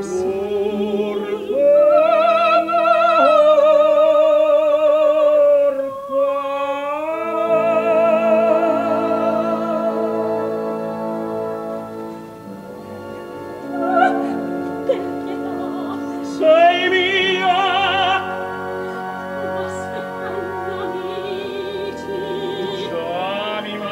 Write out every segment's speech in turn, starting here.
Sur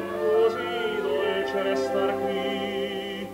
così dolce restar qui,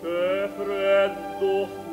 c'è freddo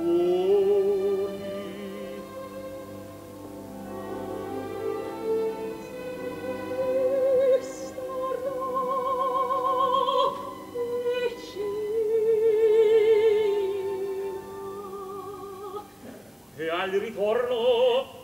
al ritorno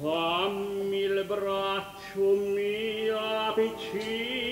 Dammi il braccio mia piccino.